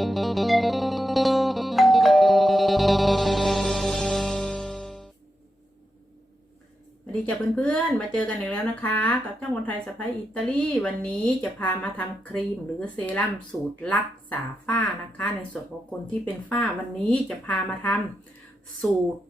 สวัสดีจ้าเพื่อนๆ มาเจอกันอีกแล้วนะคะ กับช่างคนไทยสะพายอิตาลีวันนี้จะพามาทำครีมหรือเซรั่มสูตรรักษาฝ้านะคะ ในส่วนของคนที่เป็นฝ้าวันนี้จะพามาทำสูตร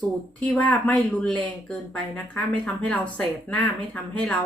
สูตรที่ว่าไม่รุนแรงเกินไปนะคะ ไม่ทำให้เราเสดหน้าไม่ทำให้เรา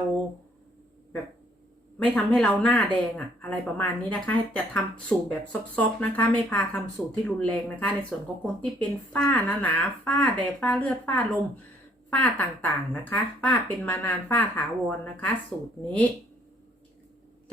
ไม่ทำให้เราหน้าแดงอะอะไรประมาณนี้นะคะ จะทำสูตรแบบซอฟๆนะคะ ไม่พาทำสูตรที่รุนแรงนะคะ ในส่วนของคนที่เป็นฝ้าหนาๆฝ้าแดดฝ้าเลือดฝ้าลมฝ้าต่างๆนะคะฝ้าเป็นมานานฝ้าถาวรนะคะ สูตรนี้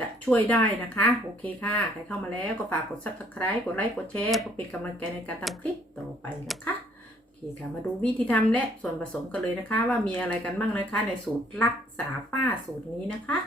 จะช่วยได้นะคะ โอเคค่ะ ใครเข้ามาแล้วก็ฝากกด subscribe กดไลค์กดแชร์เพื่อเป็นกำลังใจในการทำคลิปต่อไปนะคะโอเคค่ะมาดูวิธีทำและส่วนผสมกันเลยนะคะ ว่ามีอะไรกันบ้างนะคะ ในสูตรรักษาฝ้าสูตรนี้นะคะ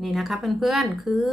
นี่นะคะเพื่อนๆคือ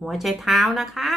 หัวใจเท้านะคะ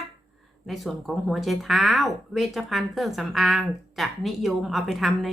ในส่วนของหัวใจเท้า เวชภัณฑ์เครื่องสำอางจะนิยมเอาไปทำใน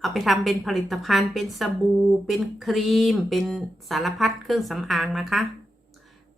เอาไปทำเป็นผลิตภัณฑ์เป็นสบู่เป็นครีม เป็นสารพัดเครื่องสำอางนะคะ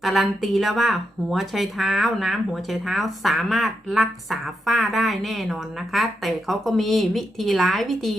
การันตีแล้วว่าหัวไชเท้าน้ำหัวไชเท้าสามารถรักษาฝ้าได้แน่นอนนะคะ แต่เขาก็มีวิธีหลายวิธี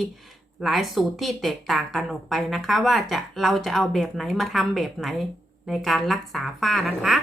หลายสูตรที่แตกต่างกันออกไปนะคะ ว่าจะเราจะเอาแบบไหนมาทำแบบไหน ในการรักษาฝ้านะคะ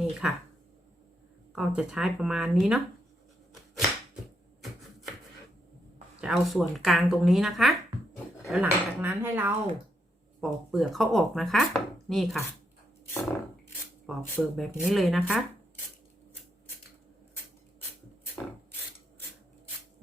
นี่ค่ะ ก็จะใช้ประมาณนี้เนาะจะเอาส่วนกลางตรงนี้นะคะ แล้วหลังจากนั้นให้เราปอกเปลือกเขาออกนะคะ นี่ค่ะ ปอกเปลือกแบบนี้เลยนะคะ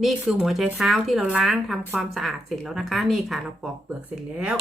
นี่คือหัวใจเท้าที่เราล้างทำความสะอาดเสร็จแล้วนะคะ นี่ค่ะ เราปอกเปลือกเสร็จแล้ว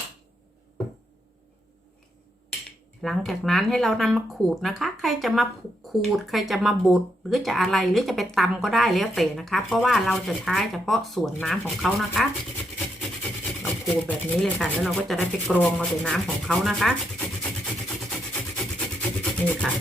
หลังจากนั้นให้เรานำมาขูดนะคะ ใครจะมาขูด ใครจะมาบดหรือจะอะไรหรือจะไปตำก็ได้แล้วแต่นะคะ เพราะว่าเราจะใช้เฉพาะส่วนน้ำของเขานะคะ เราขูดแบบนี้เลยค่ะ แล้วเราก็จะได้ไปกรองเอาแต่น้ำของเขานะคะ นี่ค่ะ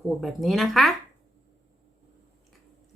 ขูดแบบนี้นะคะ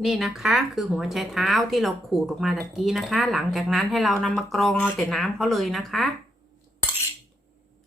นี่นะคะคือหัวใจเท้าที่เราขูดออกมาตะกี้นะคะ หลังจากนั้นให้เรานำมากรองเอาแต่น้ำเขาเลยนะคะ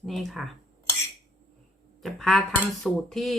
นี่ค่ะ จะพาทำสูตรที่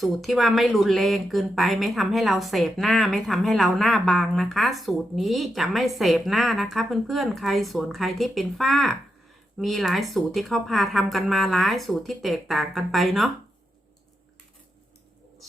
สูตรที่ว่าไม่รุนแรงเกินไป ไม่ทำให้เราเสพหน้า ไม่ทำให้เราหน้าบางนะคะ สูตรนี้จะไม่เสพหน้านะคะ เพื่อนๆใครส่วนใครที่เป็นฝ้า มีหลายสูตรที่เขาพาทำกันมาหลายสูตรที่แตกต่างกันไปเนาะ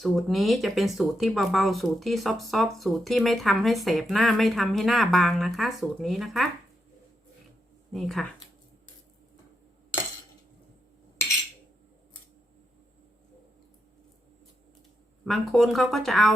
สูตรนี้จะเป็นสูตรที่เบาๆ สูตรที่ซอฟๆสูตรที่ไม่ทำให้เสพหน้าไม่ทำให้หน้าบางนะคะ สูตรนี้นะคะ นี่ค่ะ บางคนเขาก็จะเอา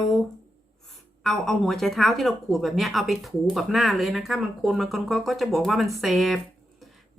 เอาเอาหัวใจเท้าที่เราขูดแบบนี้เอาไปถูกับหน้าเลยนะคะบางคนบางคนเขาก็จะบอกว่ามันเสบ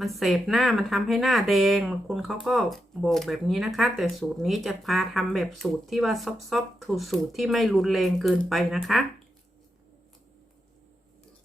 มันเสบหน้ามันทำให้หน้าแดงบางคนเขาก็บอกแบบนี้นะคะ แต่สูตรนี้จะพาทำแบบสูตรที่ว่าซอฟๆถูสูตรที่ไม่รุนแรงเกินไปนะคะ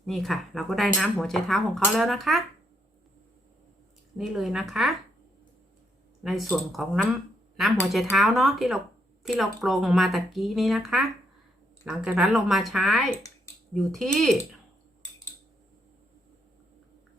นี่ค่ะ เราก็ได้น้ำหัวใจเท้าของเขาแล้วนะคะ นี่เลยนะคะ ในส่วนของน้ำน้ำหัวใจเท้าเนาะที่เรา ที่เรากรองออกมาตะกี้นี้นะคะ หลังจากนั้นเรามาใช้อยู่ที่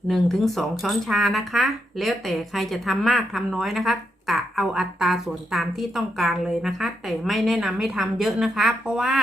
หนึ่งถึงสองช้อนชานะคะ แล้วแต่ใครจะทำมากทำน้อยนะคะกะเอาอัตราส่วนตามที่ต้องการเลยนะคะ แต่ไม่แนะนำให้ทำเยอะนะคะ เพราะว่า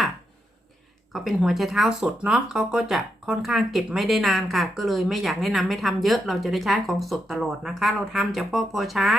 เขาเป็นหัวใจเท้าสดเนาะเขาก็จะค่อนข้างเก็บไม่ได้นานค่ะ ก็เลยไม่อยากแนะนำให้ทำเยอะเราจะได้ใช้ของสดตลอดนะคะ เราทำเฉพาะพอใช้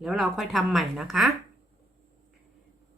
แล้วเราค่อยทำใหม่นะคะ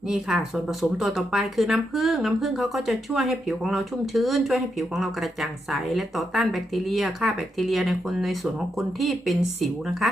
นี่ค่ะ ส่วนผสมตัวต่อไปคือน้ำผึ้งน้ำผึ้งเขาก็จะช่วยให้ผิวของเราชุ่มชื้น ช่วยให้ผิวของเรากระจ่างใส และต่อต้านแบคทีเรียฆ่าแบคทีเรียในคนในส่วนของคนที่เป็นสิวนะคะ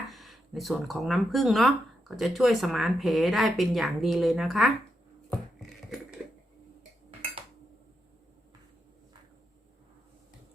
ในส่วนของน้ำผึ้งเนาะก็จะช่วยสมานแผลได้เป็นอย่างดีเลยนะคะ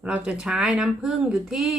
เราจะใช้น้ำผึ้งอยู่ที่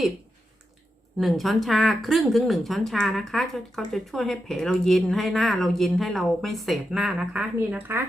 หนึ่งช้อนชา ครึ่งถึงหนึ่งช้อนชานะคะเขาจะช่วยให้แผลเราเย็นให้หน้าเราเย็นให้เราไม่เสบหน้านะคะนี่นะคะ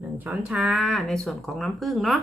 หนึ่งช้อนชาในส่วนของน้ำผึ้งเนาะ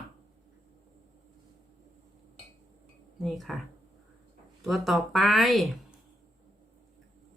นี่ค่ะ ตัวต่อไป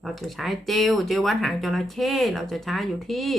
เราจะใช้เจลเจลวัดหางจระเข้เราจะใช้อยู่ที่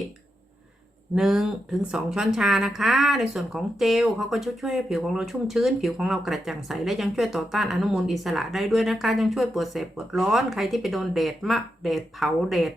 หนึ่งถึงสองช้อนชานะคะ ในส่วนของเจลเขาก็ช่วยช่วยให้ผิวของเราชุ่มชื้น ผิวของเรากระจ่างใส และยังช่วยต่อต้านอนุมูลอิสระได้ด้วยนะคะ ยังช่วยปวดแสบปวดร้อน ใครที่ไปโดนแดดมะแดดเผาแดด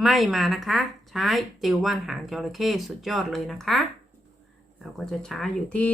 ไหม้มานะคะ ใช้เจลว่านหางจระเข้สุดยอดเลยนะคะ เราก็จะใช้อยู่ที่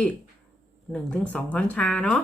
หนึ่งถึงสองช้อนชาเนาะ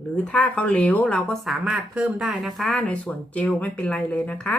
หรือถ้าเขาเหลวเราก็สามารถเพิ่มได้นะคะ ในส่วนเจลไม่เป็นไรเลยนะคะ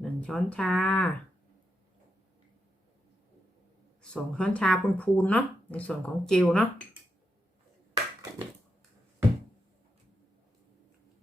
หนึ่งช้อนชา สองช้อนชาพูนๆเนาะในส่วนของเจลเนาะ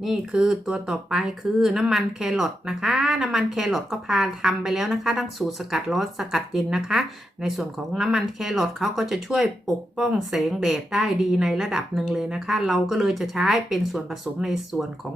นี่คือตัวต่อไปคือน้ำมันแครอทนะคะ น้ำมันแครอทก็พาทำไปแล้วนะคะ ทั้งสูตรสกัดร้อนสกัดเย็นนะคะ ในส่วนของน้ำมันแครอทเขาก็จะช่วยปกป้องแสงแดดได้ดีในระดับหนึ่งเลยนะคะ เราก็เลยจะใช้เป็นส่วนผสมในส่วนของ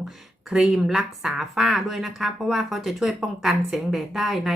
ครีมรักษาฝ้าด้วยนะคะ เพราะว่าเขาจะช่วยป้องกันแสงแดดได้ใน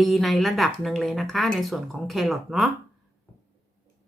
ดีในระดับหนึ่งเลยนะคะ ในส่วนของแครอทเนาะ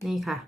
นี่ค่ะ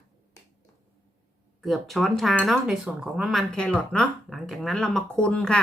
เกือบช้อนชาเนาะในส่วนของน้ำมันแครอทเนาะหลังจากนั้นเรามาคนค่ะ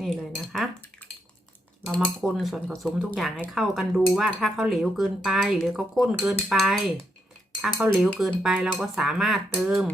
นี่เลยนะคะ เรามาคนส่วนผสมทุกอย่างให้เข้ากันดูว่าถ้าเขาเหลวเกินไปหรือเขาข้นเกินไป ถ้าเขาเหลวเกินไปเราก็สามารถเติม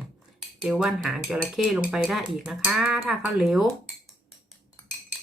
เจลว่านหางจระเข้ลงไปได้อีกนะคะ ถ้าเขาเหลว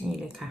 นี่เลยค่ะ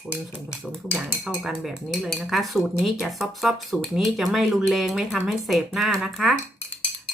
คนส่วนผสมทุกอย่างให้เข้ากันแบบนี้เลยนะคะ สูตรนี้จะซอบๆสูตรนี้จะไม่รุนแรงไม่ทำให้เสพหน้านะคะ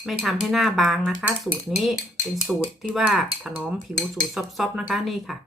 ไม่ทำให้หน้าบางนะคะ สูตรนี้เป็นสูตรที่ว่าถนอมผิวสูตรซอบๆนะคะนี่ค่ะ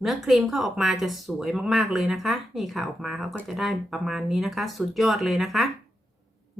เนื้อครีมเขาออกมาจะสวยมากๆเลยนะคะ นี่ค่ะออกมาเขาก็จะได้ประมาณนี้นะคะ สุดยอดเลยนะคะ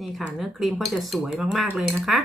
นี่ค่ะ เนื้อครีมเขาจะสวยมากๆเลยนะคะ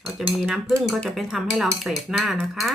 เขาจะมีน้ำผึ้งเขาจะเป็นทำให้เราเสพหน้านะคะ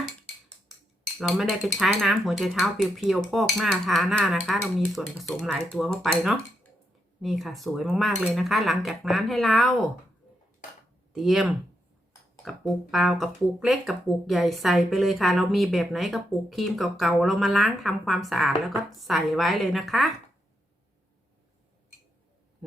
เราไม่ได้ไปใช้น้ำหัวใจเท้าเพียวๆพอกหน้าทาหน้านะคะ เรามีส่วนผสมหลายตัวเข้าไปเนาะ นี่ค่ะสวยมากๆเลยนะคะ หลังจากนั้นให้เรา เตรียมกระปุกเปล่ากระปุกเล็กกระปุกใหญ่ใส่ไปเลยค่ะ เรามีแบบไหนกระปุกครีมเก่าๆเรามาล้างทำความสะอาดแล้วก็ใส่ไว้เลยนะคะ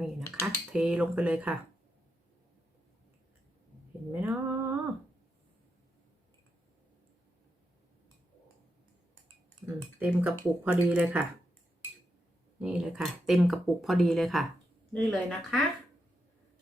นี่นะคะ เทลงไปเลยค่ะ เห็นไหมเนาะเต็มกระปุกพอดีเลยค่ะ นี่เลยค่ะ เต็มกระปุกพอดีเลยค่ะ นี่เลยนะคะ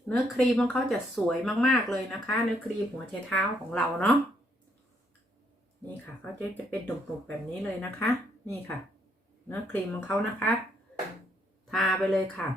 เนื้อครีมของเขาจะสวยมากๆเลยนะคะ เนื้อครีมหัวไชเท้าของเราเนาะนี่ค่ะเขาจะจะเป็นตุ่มๆแบบนี้เลยนะคะ นี่ค่ะ เนื้อครีมของเขานะคะ ทาไปเลยค่ะ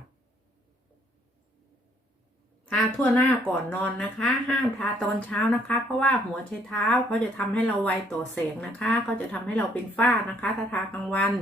ทาทั่วหน้าก่อนนอนนะคะ ห้ามทาตอนเช้านะคะ เพราะว่าหัวไชเท้าเขาจะทำให้เราไวต่อแสงนะคะเขาจะทำให้เราเป็นฝ้านะคะ ถ้าทากลางวัน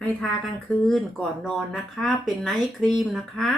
ให้ทากลางคืนก่อนนอนนะคะ เป็นไนท์ครีมนะคะ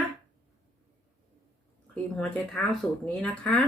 ครีมหัวใจเท้าสูตรนี้นะคะ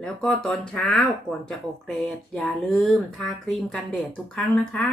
แล้วก็ตอนเช้าก่อนจะออกแดดอย่าลืมทาครีมกันแดดทุกครั้งนะคะ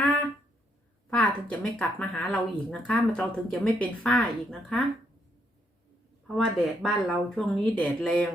ฝ้าถึงจะไม่กลับมาหาเราอีกนะคะมันเราถึงจะไม่เป็นฝ้าอีกนะคะ เพราะว่าแดดบ้านเราช่วงนี้แดดแรง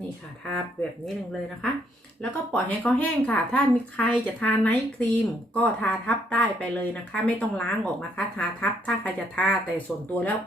นี่ค่ะทาแบบนี้หนึ่งเลยนะคะ แล้วก็ปล่อยให้เขาแห้งค่ะ ถ้ามีใครจะทาไนท์ครีม ก็ทาทับได้ไปเลยนะคะ ไม่ต้องล้างออกนะคะ ทาทับถ้าใครจะทาแต่ส่วนตัวแล้ว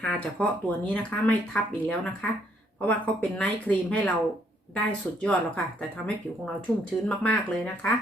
ทาเฉพาะตัวนี้นะคะ ไม่ทับอีกแล้วนะคะ เพราะว่าเขาเป็นไนท์ครีมให้เราได้สุดยอดแล้วค่ะ แต่ทำให้ผิวของเราชุ่มชื้นมากๆเลยนะคะ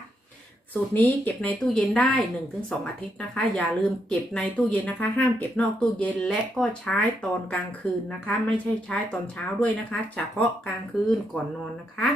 สูตรนี้เก็บในตู้เย็นได้ 1-2 อาทิตย์นะคะ อย่าลืมเก็บในตู้เย็นนะคะ ห้ามเก็บนอกตู้เย็นและก็ใช้ตอนกลางคืนนะคะ ไม่ใช่ใช้ตอนเช้าด้วยนะคะ เฉพาะกลางคืนก่อนนอนนะคะ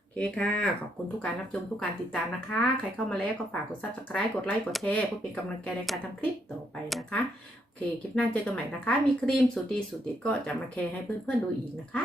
โอเคค่ะ ขอบคุณทุกการรับชมทุกการติดตามนะคะ ใครเข้ามาแล้วก็ฝากกด subscribe กดไลค์กดแชร์เพื่อเป็นกำลังใจในการทำคลิปต่อไปนะคะโอเคคลิปหน้าเจอกันใหม่นะคะ มีครีมสูตรดีสูตรเด็ดก็จะมาแชร์ให้เพื่อนๆดูอีกนะคะ